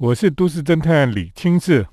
我是都市侦探李清志。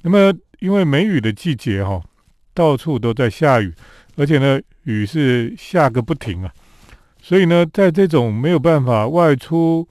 那么，因为梅雨的季节哈，到处都在下雨，而且呢，雨是下个不停啊。所以呢，在这种没有办法外出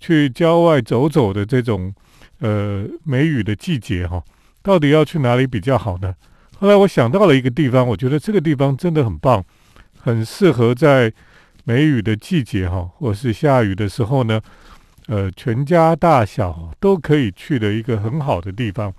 去郊外走走的这种呃梅雨的季节哈，到底要去哪里比较好呢？后来我想到了一个地方，我觉得这个地方真的很棒，很适合在梅雨的季节哈，或是下雨的时候呢，呃，全家大小都可以去的一个很好的地方，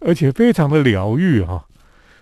而且非常的疗愈哈。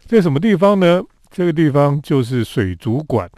在什么地方呢？这个地方就是水族馆。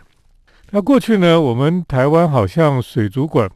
那过去呢，我们台湾好像水族馆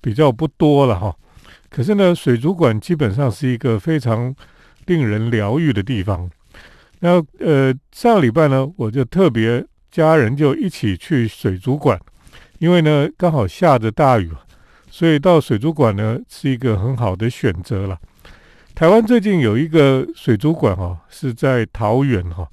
比较不多了哈，可是呢，水族馆基本上是一个非常令人疗愈的地方。那呃，上个礼拜呢，我就特别家人就一起去水族馆，因为呢刚好下着大雨，所以到水族馆呢是一个很好的选择了。台湾最近有一个水族馆哈，是在桃园哈，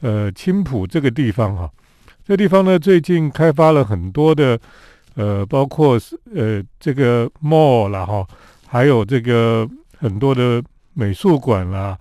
呃青浦这个地方哈，这地方呢最近开发了很多的呃，包括是呃这个 mall 啦哈，还有这个很多的美术馆啦，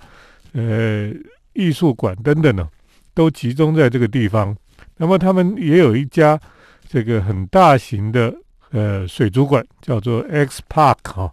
呃。艺术馆等等呢，都集中在这个地方。那么他们也有一家这个很大型的呃水族馆，叫做 X Park 哈。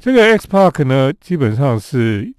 这个 X Park 呢，基本上是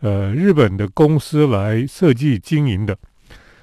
呃日本的公司来设计经营的。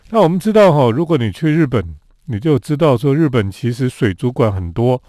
那我们知道哈，如果你去日本，你就知道说日本其实水族馆很多，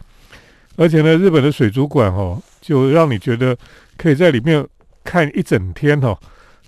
而且呢，日本的水族馆哈，就让你觉得可以在里面看一整天哈。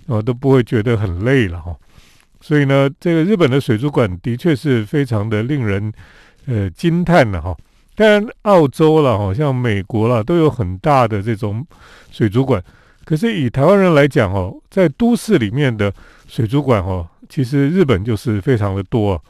哦，都不会觉得很累了哈，所以呢，这个日本的水族馆的确是非常的令人呃惊叹的哈。当然，澳洲了好，像美国了，都有很大的这种水族馆。可是以台湾人来讲哦，在都市里面的水族馆哦，其实日本就是非常的多。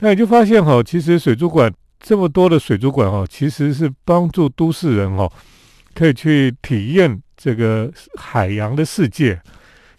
那你就发现哈，其实水族馆这么多的水族馆哈，其实是帮助都市人哈，可以去体验这个海洋的世界。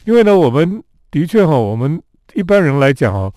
因为呢，我们的确哈，我们一般人来讲哈，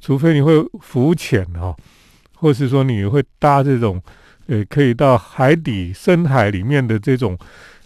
除非你会浮潜哈，或是说你会搭这种呃可以到海底深海里面的这种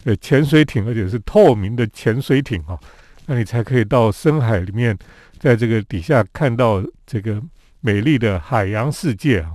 呃潜水艇，而且是透明的潜水艇哈，那你才可以到深海里面，在这个底下看到这个美丽的海洋世界啊。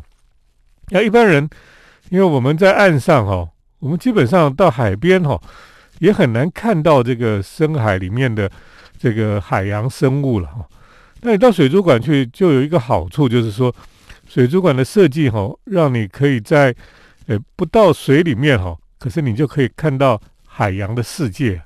那一般人，因为我们在岸上哈，我们基本上到海边哈，也很难看到这个深海里面的。这个海洋生物了哈，那你到水族馆去就有一个好处，就是说水族馆的设计哈，让你可以在呃不到水里面哈，可是你就可以看到海洋的世界。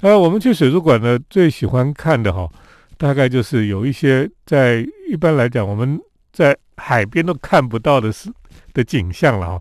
那我们去水族馆呢，最喜欢看的哈，大概就是有一些在一般来讲我们在海边都看不到的是的景象了哈，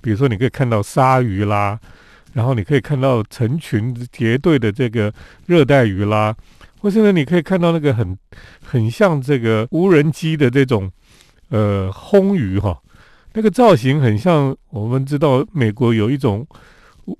比如说你可以看到鲨鱼啦。然后你可以看到成群结队的这个热带鱼啦，或是呢，你可以看到那个很很像这个无人机的这种呃轰鱼哈，那个造型很像我们知道美国有一种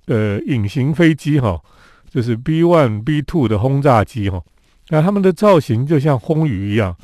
呃隐形飞机哈，就是 B one B two 的轰炸机哈，那他们的造型就像轰鱼一样。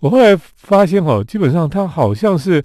我后来发现哈，基本上它好像是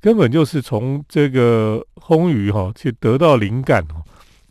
根本就是从这个轰鱼哈去得到灵感哈。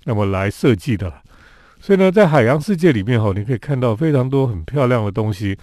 那么来设计的了，所以呢，在海洋世界里面哈，你可以看到非常多很漂亮的东西。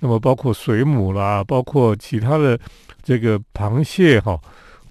那么包括水母啦，包括其他的这个螃蟹哈，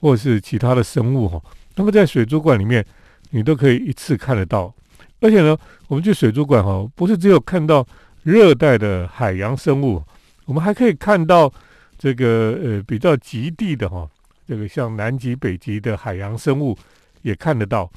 或是其他的生物哈。那么在水族馆里面，你都可以一次看得到。而且呢，我们去水族馆哈，不是只有看到热带的海洋生物，我们还可以看到这个呃比较极地的哈，这个像南极、北极的海洋生物也看得到。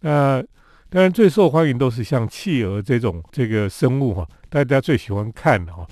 那当然最受欢迎都是像企鹅这种这个生物哈，大家最喜欢看的哈。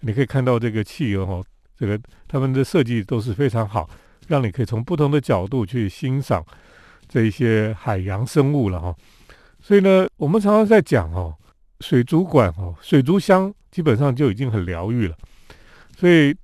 你可以看到这个企鹅哈，这个他们的设计都是非常好，让你可以从不同的角度去欣赏这一些海洋生物了哈。所以呢，我们常常在讲哦，水族馆哦，水族箱基本上就已经很疗愈了。所以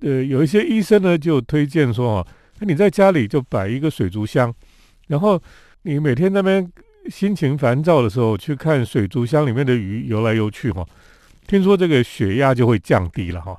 呃，有一些医生呢就推荐说哦，那你在家里就摆一个水族箱，然后。你每天那边心情烦躁的时候，去看水族箱里面的鱼游来游去哈，听说这个血压就会降低了哈。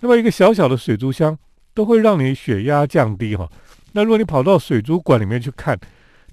那么一个小小的水族箱都会让你血压降低哈。那如果你跑到水族馆里面去看，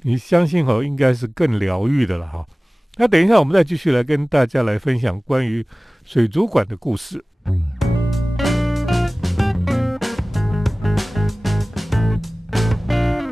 你相信哦，应该是更疗愈的了哈。那等一下，我们再继续来跟大家来分享关于水族馆的故事。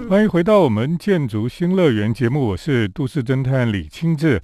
欢迎回到我们建筑新乐园节目，我是都市侦探李清志。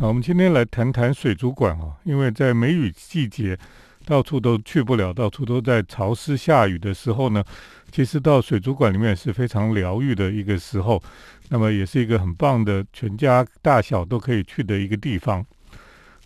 好我们今天来谈谈水族馆哦，因为在梅雨季节，到处都去不了，到处都在潮湿下雨的时候呢，其实到水族馆里面是非常疗愈的一个时候。那么也是一个很棒的，全家大小都可以去的一个地方。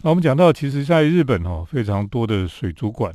那我们讲到，其实在日本哦，非常多的水族馆。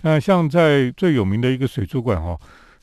那像在最有名的一个水族馆哦，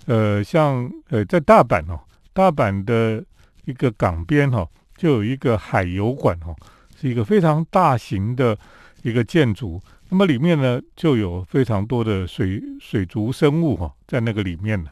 呃，像呃在大阪哦，大阪的一个港边哈，就有一个海游馆哦，是一个非常大型的一个建筑。那么里面呢，就有非常多的水水族生物哈，在那个里面呢。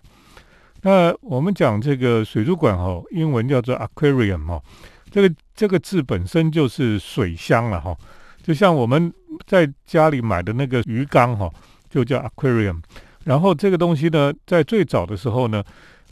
那我们讲这个水族馆哈，英文叫做 aquarium 哈，这个这个字本身就是水箱了哈，就像我们在家里买的那个鱼缸哈，就叫 aquarium。然后这个东西呢，在最早的时候呢，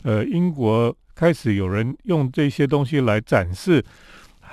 呃，英国开始有人用这些东西来展示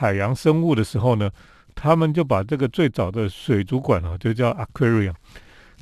海洋生物的时候呢，他们就把这个最早的水族馆哈，就叫 aquarium。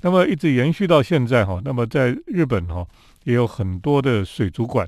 那么一直延续到现在哈，那么在日本哈。也有很多的水族馆，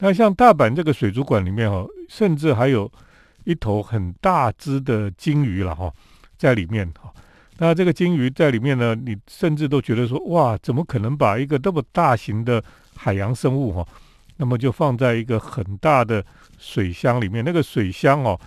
那像大阪这个水族馆里面哈，甚至还有一头很大只的金鱼了哈，在里面哈。那这个金鱼在里面呢，你甚至都觉得说，哇，怎么可能把一个这么大型的海洋生物哈，那么就放在一个很大的水箱里面？那个水箱哦，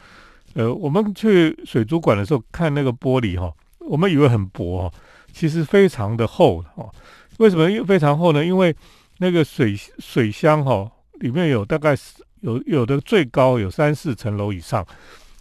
呃，我们去水族馆的时候看那个玻璃哈，我们以为很薄哈，其实非常的厚哈。为什么又非常厚呢？因为那个水水箱哈，里面有大概有有的最高有三四层楼以上，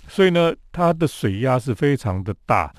所以呢，它的水压是非常的大。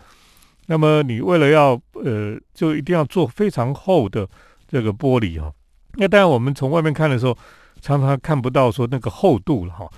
那么你为了要呃，就一定要做非常厚的这个玻璃哈。那当然我们从外面看的时候，常常看不到说那个厚度了哈。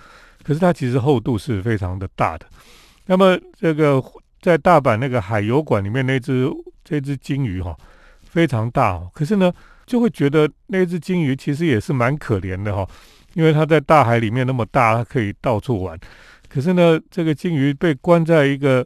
可是它其实厚度是非常的大的。那么这个在大阪那个海游馆里面那只这只金鱼哈，非常大哦。可是呢。就会觉得那只金鱼其实也是蛮可怜的哈，因为它在大海里面那么大，它可以到处玩。可是呢，这个金鱼被关在一个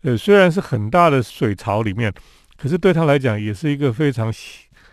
呃虽然是很大的水槽里面，可是对它来讲也是一个非常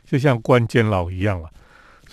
就像关监牢一样了。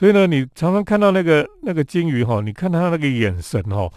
所以呢，你常常看到那个那个金鱼哈，你看它那个眼神哈，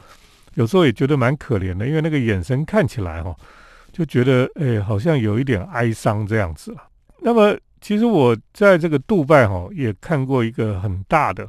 有时候也觉得蛮可怜的，因为那个眼神看起来哈，就觉得哎好像有一点哀伤这样子了。那么。其实我在这个杜拜哈也看过一个很大的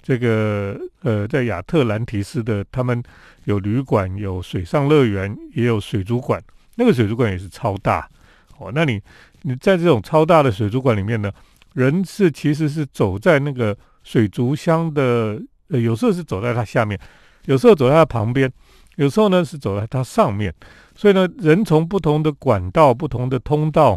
这个呃，在亚特兰提斯的，他们有旅馆、有水上乐园，也有水族馆。那个水族馆也是超大哦。那你你在这种超大的水族馆里面呢，人是其实是走在那个水族箱的，呃，有时候是走在它下面，有时候走在它旁边，有时候呢是走在它上面。所以呢，人从不同的管道、不同的通道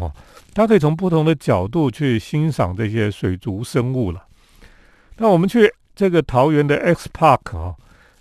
哈，他可以从不同的角度去欣赏这些水族生物了。那我们去这个桃园的 X Park 啊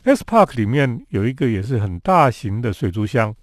，X Park 里面有一个也是很大型的水族箱。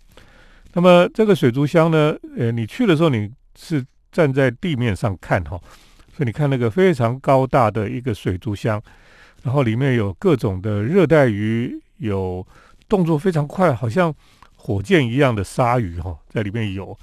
那么这个水族箱呢，呃，你去的时候你是站在地面上看哈，所以你看那个非常高大的一个水族箱，然后里面有各种的热带鱼，有动作非常快，好像。火箭一样的鲨鱼哈，在里面有，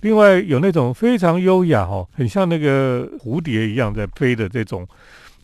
另外有那种非常优雅哈，很像那个蝴蝶一样在飞的这种，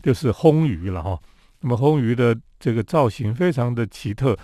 就是红鱼了哈。那么红鱼的这个造型非常的奇特，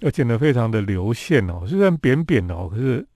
而且呢非常的流线哦，虽然扁扁的哦，可是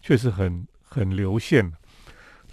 确实很很流线。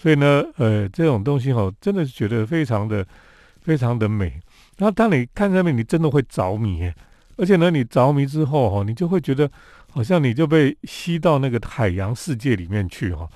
所以呢，呃，这种东西哈，真的是觉得非常的非常的美。然后当你看上面，你真的会着迷，而且呢，你着迷之后哈，你就会觉得。好像你就被吸到那个海洋世界里面去哈，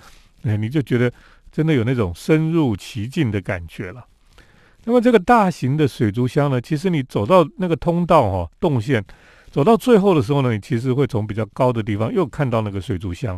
哎，你就觉得真的有那种深入其境的感觉了。那么这个大型的水族箱呢，其实你走到那个通道哈，动线走到最后的时候呢，你其实会从比较高的地方又看到那个水族箱，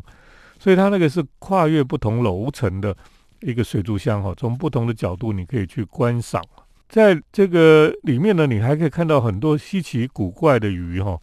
所以它那个是跨越不同楼层的一个水族箱哈，从不同的角度你可以去观赏。在这个里面呢，你还可以看到很多稀奇古怪的鱼哈。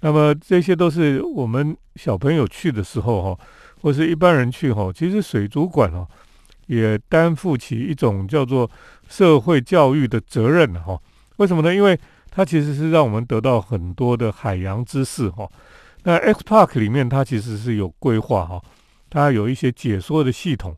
那么这些都是我们小朋友去的时候哈，或是一般人去哈，其实水族馆哦也担负起一种叫做社会教育的责任哈。为什么呢？因为它其实是让我们得到很多的海洋知识哈。那 X Park 里面它其实是有规划哈，它有一些解说的系统，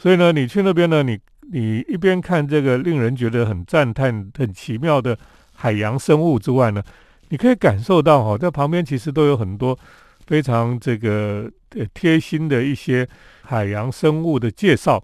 所以呢，你去那边呢，你你一边看这个令人觉得很赞叹、很奇妙的海洋生物之外呢，你可以感受到哈，在旁边其实都有很多非常这个呃贴心的一些海洋生物的介绍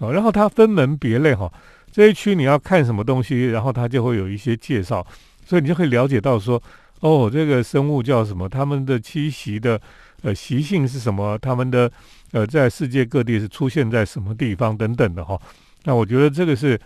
啊，然后它分门别类哈，这一区你要看什么东西，然后它就会有一些介绍，所以你就可以了解到说。哦，这个生物叫什么？它们的栖息的呃习性是什么？它们的呃在世界各地是出现在什么地方等等的哈。那我觉得这个是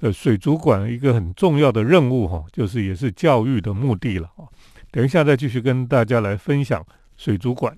呃水族馆一个很重要的任务哈，就是也是教育的目的了啊。等一下再继续跟大家来分享水族馆。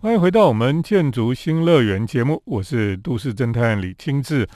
欢迎回到我们建筑新乐园节目，我是都市侦探李清志。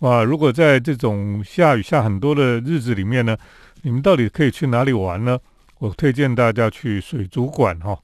哇，如果在这种下雨下很多的日子里面呢，你们到底可以去哪里玩呢？我推荐大家去水族馆哈。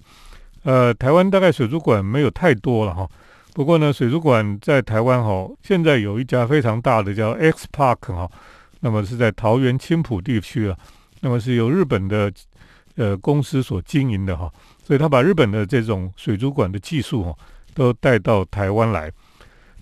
呃，台湾大概水族馆没有太多了哈。不过呢，水族馆在台湾哈，现在有一家非常大的叫 X Park 哈，那么是在桃园青浦地区啊，那么是由日本的呃公司所经营的哈，所以他把日本的这种水族馆的技术哈，都带到台湾来。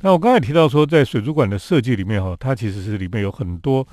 那我刚才提到说，在水族馆的设计里面哈，它其实是里面有很多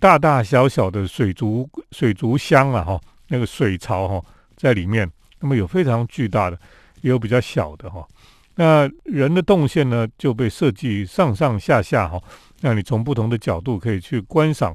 大大小小的水族水族箱啊哈，那个水槽哈在里面。那么有非常巨大的，也有比较小的哈。那人的动线呢就被设计上上下下哈，让你从不同的角度可以去观赏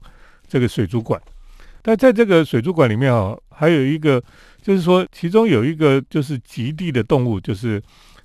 这个水族馆。但在这个水族馆里面啊，还有一个就是说，其中有一个就是极地的动物，就是。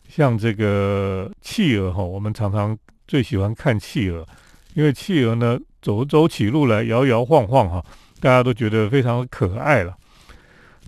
像这个企鹅哈，我们常常最喜欢看企鹅，因为企鹅呢走走起路来摇摇晃晃哈，大家都觉得非常可爱了。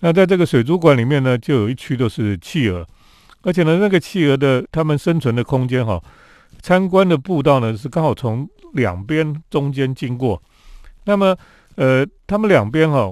那在这个水族馆里面呢，就有一区都是企鹅，而且呢，那个企鹅的它们生存的空间哈，参观的步道呢是刚好从两边中间经过。那么呃，它们两边哈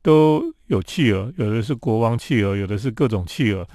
都有企鹅，有的是国王企鹅，有的是各种企鹅。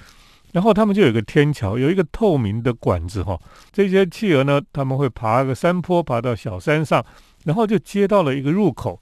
然后他们就有个天桥，有一个透明的管子哈。这些企鹅呢，他们会爬个山坡，爬到小山上，然后就接到了一个入口。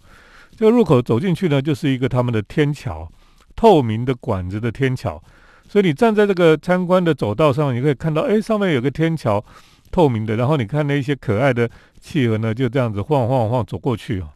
这个入口走进去呢，就是一个他们的天桥，透明的管子的天桥。所以你站在这个参观的走道上，你可以看到，哎，上面有个天桥，透明的。然后你看那些可爱的企鹅呢，就这样子晃晃晃走过去啊。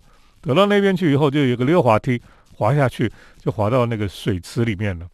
走到那边去以后，就有个溜滑梯，滑下去就滑到那个水池里面了。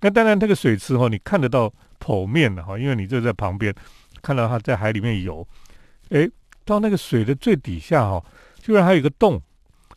那当然，这个水池哈，你看得到剖面的哈，因为你就在旁边看到它在海里面游。诶，到那个水的最底下哈，居然还有一个洞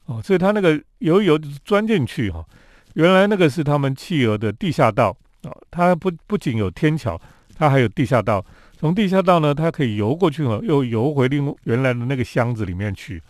哦，所以它那个游一游就是钻进去哈。原来那个是他们企鹅的地下道啊，它不不仅有天桥，它还有地下道。从地下道呢，它可以游过去哈，又游回另原来的那个箱子里面去。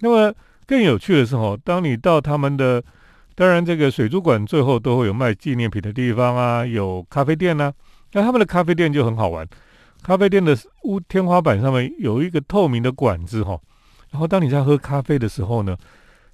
那么更有趣的是哈，当你到他们的当然，这个水族馆最后都会有卖纪念品的地方啊，有咖啡店呢。那他们的咖啡店就很好玩，咖啡店的屋天花板上面有一个透明的管子哈。然后当你在喝咖啡的时候呢，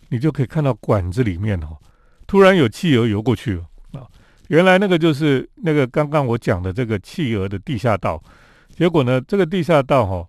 你就可以看到管子里面哈，突然有企鹅游过去了啊。原来那个就是那个刚刚我讲的这个企鹅的地下道。结果呢，这个地下道哈，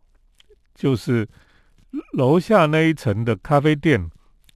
就是楼下那一层的咖啡店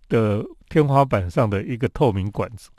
的。天花板上的一个透明管子，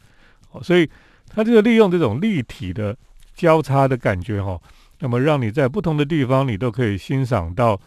哦，所以它这个利用这种立体的交叉的感觉哈，那么让你在不同的地方你都可以欣赏到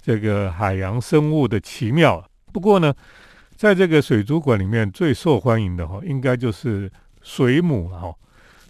这个海洋生物的奇妙。不过呢，在这个水族馆里面最受欢迎的哈，应该就是水母了哈。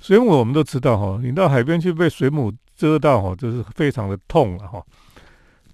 水母我们都知道哈，你到海边去被水母蛰到哈，就是非常的痛了哈。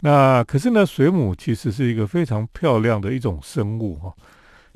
那可是呢，水母其实是一个非常漂亮的一种生物哈。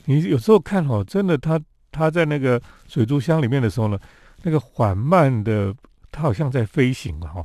你有时候看哦，真的，它它在那个水族箱里面的时候呢，那个缓慢的，它好像在飞行哈，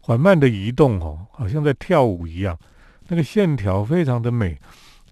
缓慢的移动哦，好像在跳舞一样，那个线条非常的美。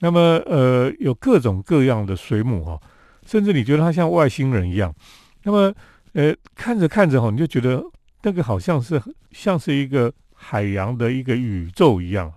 那么呃，有各种各样的水母哈，甚至你觉得它像外星人一样。那么呃，看着看着哈，你就觉得那个好像是像是一个海洋的一个宇宙一样，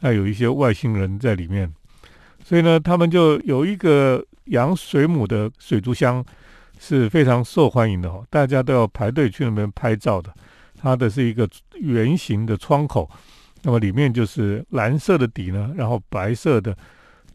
那有一些外星人在里面。所以呢，他们就有一个养水母的水族箱，是非常受欢迎的哈，大家都要排队去那边拍照的。它的是一个圆形的窗口，那么里面就是蓝色的底呢，然后白色的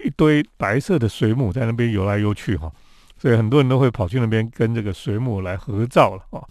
一堆白色的水母在那边游来游去哈，所以很多人都会跑去那边跟这个水母来合照了哈。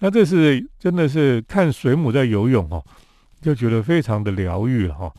那这是真的是看水母在游泳哦，就觉得非常的疗愈哈。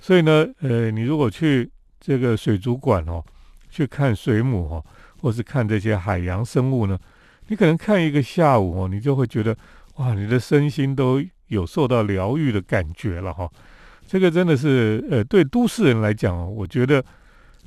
所以呢，呃，你如果去这个水族馆哦，去看水母哦，或是看这些海洋生物呢，你可能看一个下午哦，你就会觉得哇，你的身心都有受到疗愈的感觉了哈。这个真的是呃，对都市人来讲哦，我觉得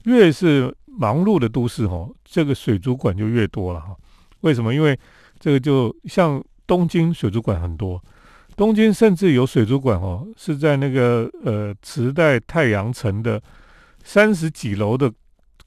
越是忙碌的都市哦，这个水族馆就越多了哈。为什么？因为这个就像东京水族馆很多，东京甚至有水族馆哦，是在那个呃池袋太阳城的三十几楼的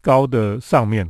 高的上面，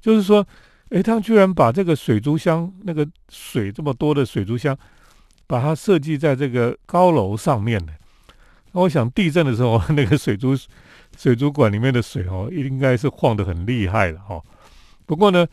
就是说，诶，他居然把这个水族箱那个水这么多的水族箱，把它设计在这个高楼上面的。那我想地震的时候，那个水族水族馆里面的水哦，应该是晃得很厉害了哈。不过呢。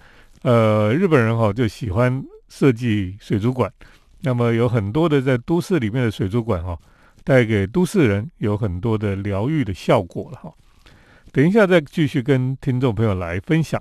呃，日本人哈就喜欢设计水族馆，那么有很多的在都市里面的水族馆哈，带给都市人有很多的疗愈的效果了哈。等一下再继续跟听众朋友来分享。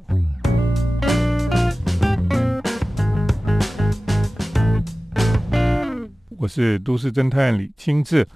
我是都市侦探李清志，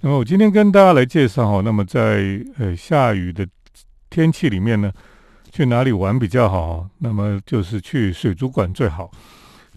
那么我今天跟大家来介绍哈，那么在呃下雨的天气里面呢。去哪里玩比较好？那么就是去水族馆最好。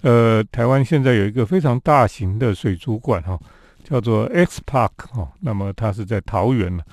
呃，台湾现在有一个非常大型的水族馆哈，叫做 X Park 哈。那么它是在桃园呢，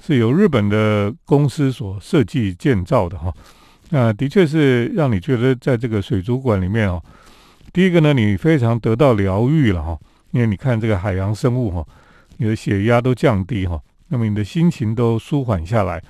是由日本的公司所设计建造的哈。那的确是让你觉得在这个水族馆里面哦，第一个呢，你非常得到疗愈了哈，因为你看这个海洋生物哈，你的血压都降低哈，那么你的心情都舒缓下来。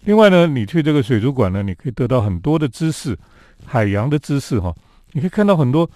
另外呢，你去这个水族馆呢，你可以得到很多的知识，海洋的知识哈。你可以看到很多，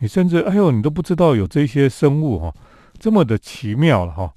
你甚至哎呦，你都不知道有这些生物哈，这么的奇妙了哈。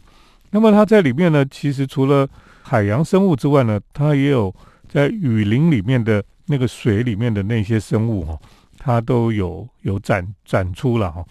那么它在里面呢，其实除了海洋生物之外呢，它也有在雨林里面的那个水里面的那些生物哈，它都有有展展出了哈。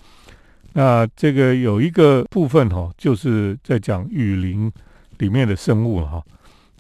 那这个有一个部分哈，就是在讲雨林里面的生物哈。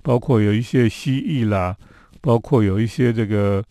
包括有一些蜥蜴啦，包括有一些这个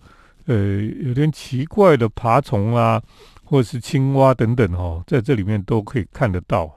呃有点奇怪的爬虫啊，或者是青蛙等等哈，在这里面都可以看得到。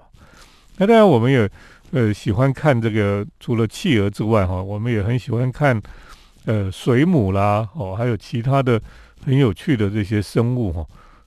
那当然我们也呃喜欢看这个，除了企鹅之外哈，我们也很喜欢看呃水母啦，哦，还有其他的很有趣的这些生物哈，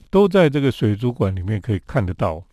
都在这个水族馆里面可以看得到。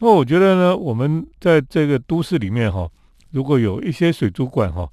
那我觉得呢，我们在这个都市里面哈。如果有一些水族馆哈，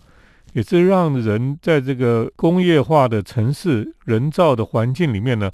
也是让人在这个工业化的城市、人造的环境里面呢，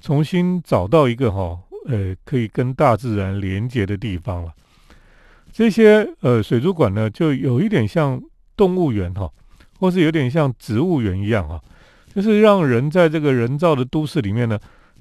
重新找到一个哈，呃，可以跟大自然连接的地方了。这些呃水族馆呢，就有一点像动物园哈，或是有点像植物园一样哈，就是让人在这个人造的都市里面呢，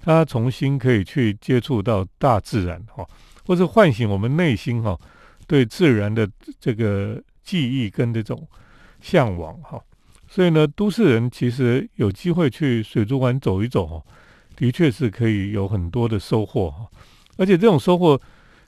他重新可以去接触到大自然哈，或是唤醒我们内心哈。对自然的这个记忆跟这种向往哈，所以呢，都市人其实有机会去水族馆走一走哈，的确是可以有很多的收获哈。而且这种收获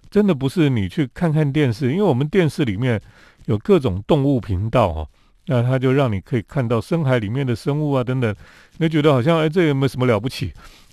真的不是你去看看电视，因为我们电视里面有各种动物频道哈，那它就让你可以看到深海里面的生物啊等等，你觉得好像哎这有没有什么了不起？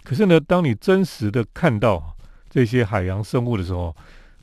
可是呢，当你真实的看到这些海洋生物的时候，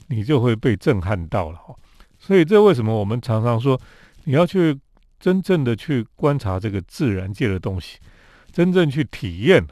你就会被震撼到了哈，所以这为什么我们常常说，你要去真正的去观察这个自然界的东西，真正去体验，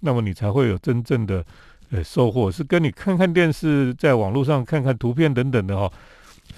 那么你才会有真正的呃收获，是跟你看看电视，在网络上看看图片等等的哈，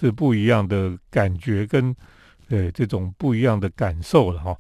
是不一样的感觉跟呃这种不一样的感受了哈。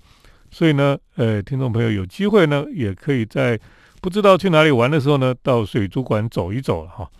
所以呢，呃，听众朋友有机会呢，也可以在不知道去哪里玩的时候呢，到水族馆走一走了哈。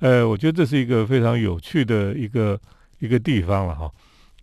呃，我觉得这是一个非常有趣的一个一个地方了哈。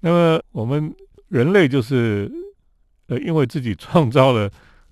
那么我们人类就是呃，因为自己创造了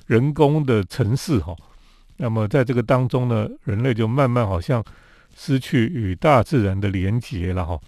人工的城市哈，那么在这个当中呢，人类就慢慢好像失去与大自然的连结了哈。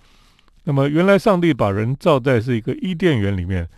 那么原来上帝把人造在是一个伊甸园里面，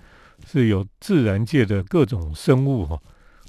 是有自然界的各种生物哈，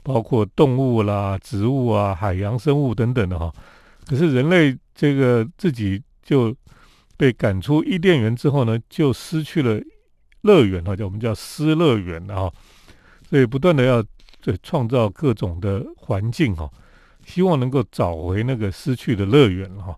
包括动物啦、植物啊、海洋生物等等的哈。可是人类这个自己就被赶出伊甸园之后呢，就失去了乐园哈，叫我们叫失乐园了哈。所以不断的要对创造各种的环境哈，希望能够找回那个失去的乐园哈。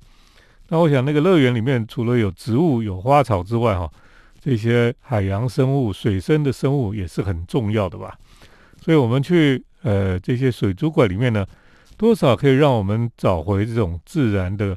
那我想那个乐园里面除了有植物有花草之外哈，这些海洋生物、水生的生物也是很重要的吧。所以我们去呃这些水族馆里面呢，多少可以让我们找回这种自然的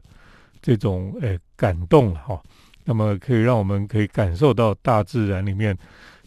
这种诶感动哈。那么可以让我们可以感受到大自然里面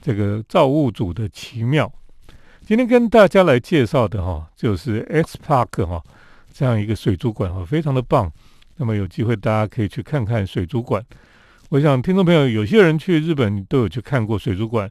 这个造物主的奇妙。今天跟大家来介绍的哈，就是 X Park 哈这样一个水族馆哈，非常的棒。那么有机会大家可以去看看水族馆。我想听众朋友有些人去日本都有去看过水族馆，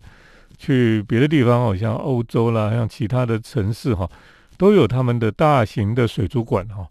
去别的地方好像欧洲啦，像其他的城市哈，都有他们的大型的水族馆哈。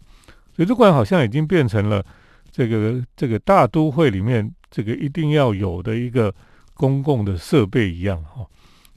水族馆好像已经变成了这个这个大都会里面这个一定要有的一个公共的设备一样哈。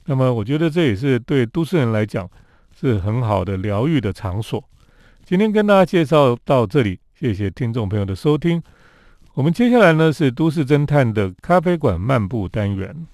那么，我觉得这也是对都市人来讲是很好的疗愈的场所。今天跟大家介绍到这里，谢谢听众朋友的收听。我们接下来呢是都市侦探的咖啡馆漫步单元。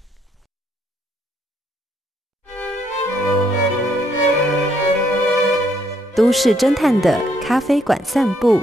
都市侦探的咖啡馆散步。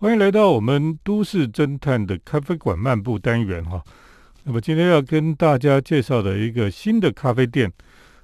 欢迎来到我们都市侦探的咖啡馆漫步单元哈。那么今天要跟大家介绍的一个新的咖啡店，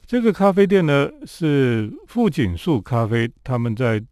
这个咖啡店呢是富锦树咖啡，他们在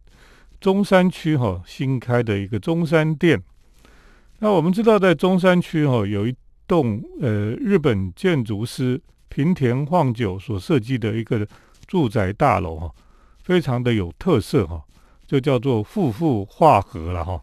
中山区哈新开的一个中山店。那我们知道，在中山区哈有一栋呃日本建筑师平田晃久所设计的一个住宅大楼哈，非常的有特色哈，就叫做富富化合了哈。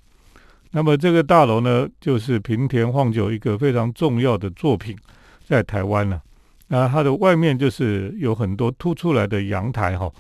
那么这个大楼呢，就是平田晃久一个非常重要的作品，在台湾呢。那它的外面就是有很多凸出来的阳台哈，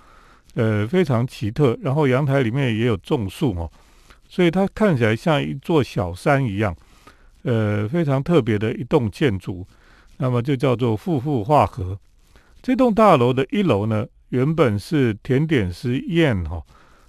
呃，非常奇特。然后阳台里面也有种树哦，所以它看起来像一座小山一样，呃，非常特别的一栋建筑。那么就叫做富富化合。这栋大楼的一楼呢，原本是甜点师燕哈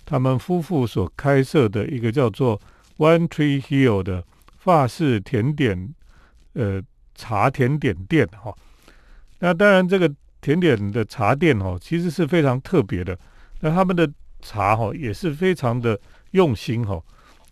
他们夫妇所开设的一个叫做。One Tree Hill 的法式甜点，呃，茶甜点店哈。那当然，这个甜点的茶店哈，其实是非常特别的。那他们的茶哈，也是非常的用心哈，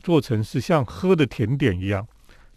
做成是像喝的甜点一样，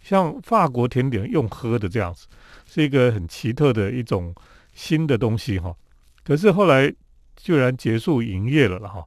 像法国甜点用喝的这样子，是一个很奇特的一种新的东西哈。可是后来居然结束营业了了哈，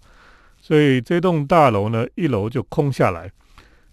所以这栋大楼呢，一楼就空下来。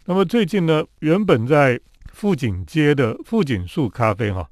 那么最近呢，原本在富锦街的富锦树咖啡哈，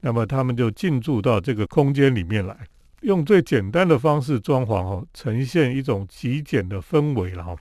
那么他们就进驻到这个空间里面来，用最简单的方式装潢哈，呈现一种极简的氛围了哈。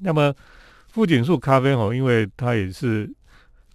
那么富锦树咖啡哈，因为它也是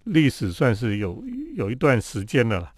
历史算是有有一段时间的了。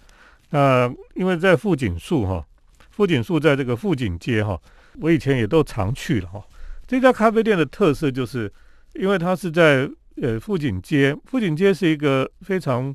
那因为在富锦树哈，富锦树在这个富锦街哈，我以前也都常去了哈。这家咖啡店的特色就是。因为它是在呃富锦街，富锦街是一个非常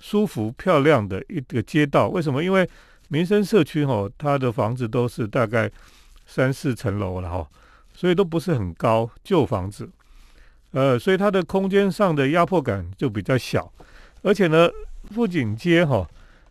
舒服漂亮的一个街道。为什么？因为民生社区哈，它的房子都是大概三四层楼了哈，所以都不是很高旧房子，呃，所以它的空间上的压迫感就比较小。而且呢，富锦街哈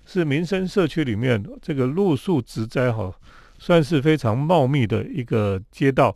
是民生社区里面这个路树植栽哈，算是非常茂密的一个街道。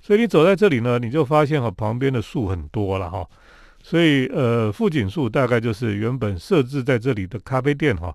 所以你走在这里呢，你就发现哈旁边的树很多了哈，所以呃富锦树大概就是原本设置在这里的咖啡店哈，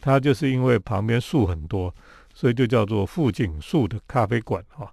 它就是因为旁边树很多，所以就叫做富锦树的咖啡馆哈。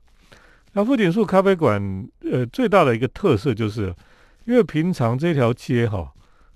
那富锦树咖啡馆呃最大的一个特色就是，因为平常这条街哈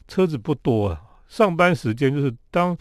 车子不多啊，上班时间就是当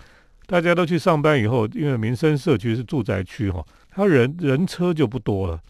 大家都去上班以后，因为民生社区是住宅区哈，它人人车就不多了。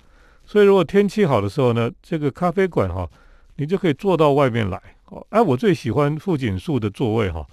所以，如果天气好的时候呢，这个咖啡馆哈，你就可以坐到外面来哦。哎，我最喜欢富锦树的座位哈，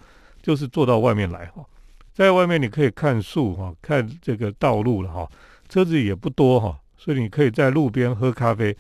就是坐到外面来哈，在外面你可以看树哈，看这个道路了哈，车子也不多哈，所以你可以在路边喝咖啡。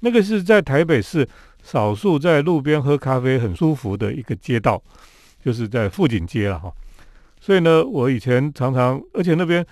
那个是在台北市少数在路边喝咖啡很舒服的一个街道，就是在富锦街了哈。所以呢，我以前常常，而且那边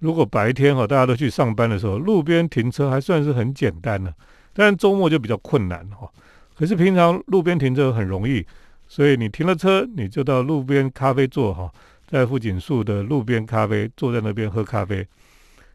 如果白天哈大家都去上班的时候，路边停车还算是很简单的，但周末就比较困难哈。可是平常路边停车很容易，所以你停了车，你就到路边咖啡座哈，在富锦树的路边咖啡坐在那边喝咖啡，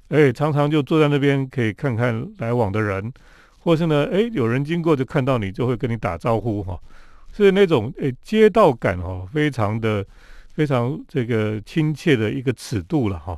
哎，常常就坐在那边可以看看来往的人，或是呢，哎，有人经过就看到你就会跟你打招呼哈，是那种哎街道感哦，非常的非常这个亲切的一个尺度了哈，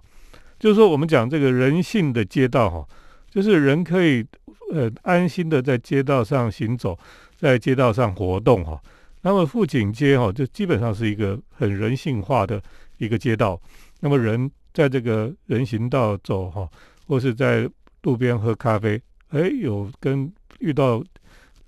就是说我们讲这个人性的街道哈，就是人可以呃安心的在街道上行走。在街道上活动哈，那么富锦街哈就基本上是一个很人性化的一个街道。那么人在这个人行道走哈，或是在路边喝咖啡，哎，有跟遇到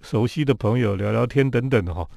熟悉的朋友聊聊天等等的哈，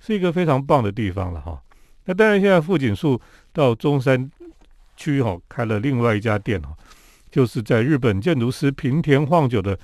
是一个非常棒的地方了哈。那当然，现在富锦树到中山区哈开了另外一家店哈，就是在日本建筑师平田晃久的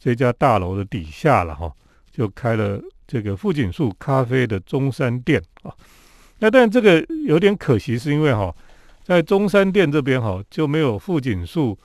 这家大楼的底下了哈。就开了这个富锦树咖啡的中山店啊，那但这个有点可惜，是因为哈，在中山店这边哈就没有富锦树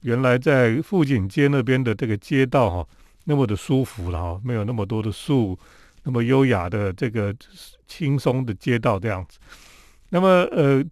原来在富锦街那边的这个街道哈那么的舒服了哈，没有那么多的树，那么优雅的这个轻松的街道这样子。那么呃，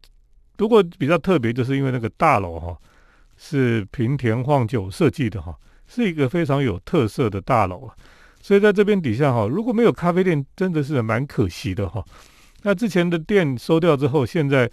不过比较特别，就是因为那个大楼哈是平田晃久设计的哈，是一个非常有特色的大楼啊。所以在这边底下哈，如果没有咖啡店，真的是蛮可惜的哈。那之前的店收掉之后，现在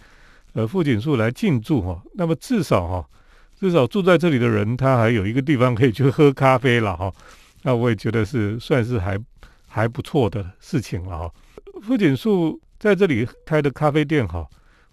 呃富锦树来进驻哈，那么至少哈，至少住在这里的人，他还有一个地方可以去喝咖啡了哈。那我也觉得是算是还还不错的事情了哈。富锦树在这里开的咖啡店哈，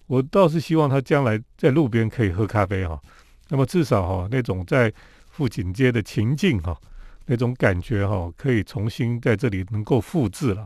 我倒是希望他将来在路边可以喝咖啡哈。那么至少哈，那种在富锦街的情境哈。那种感觉哈，可以重新在这里能够复制了。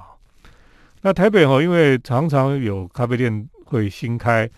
那台北哈，因为常常有咖啡店会新开，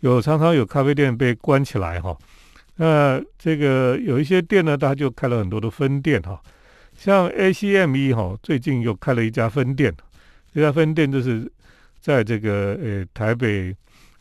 有常常有咖啡店被关起来哈。那这个有一些店呢，它就开了很多的分店哈。像 ACME 哈，最近又开了一家分店，这家分店就是在这个呃台北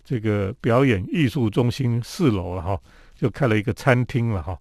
这个表演艺术中心四楼了哈，就开了一个餐厅了哈。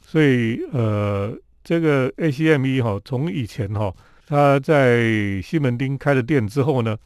所以呃。这个 ACME 哈，从以前哈，他在西门町开了店之后呢，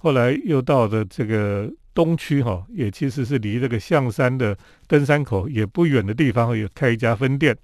后来又到了这个东区哈，也其实是离这个象山的登山口也不远的地方，也开一家分店。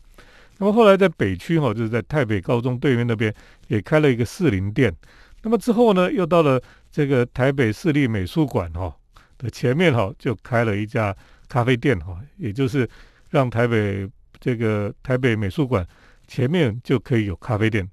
那么后来在北区哈，就是在台北高中对面那边也开了一个四林店。那么之后呢，又到了这个台北市立美术馆哈的前面哈，就开了一家咖啡店哈，也就是让台北这个台北美术馆。前面就可以有咖啡店，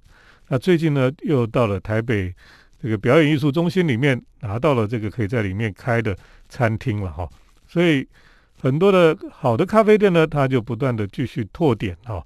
那最近呢又到了台北这个表演艺术中心里面拿到了这个可以在里面开的餐厅了哈，所以很多的好的咖啡店呢，它就不断的继续拓点哈，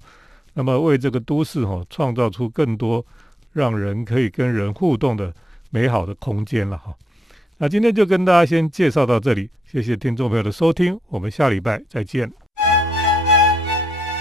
那么为这个都市哈创造出更多让人可以跟人互动的美好的空间了哈。那今天就跟大家先介绍到这里，谢谢听众朋友的收听，我们下礼拜再见。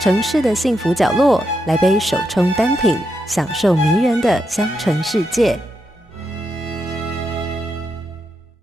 城市的幸福角落，来杯手冲单品，享受迷人的香醇世界。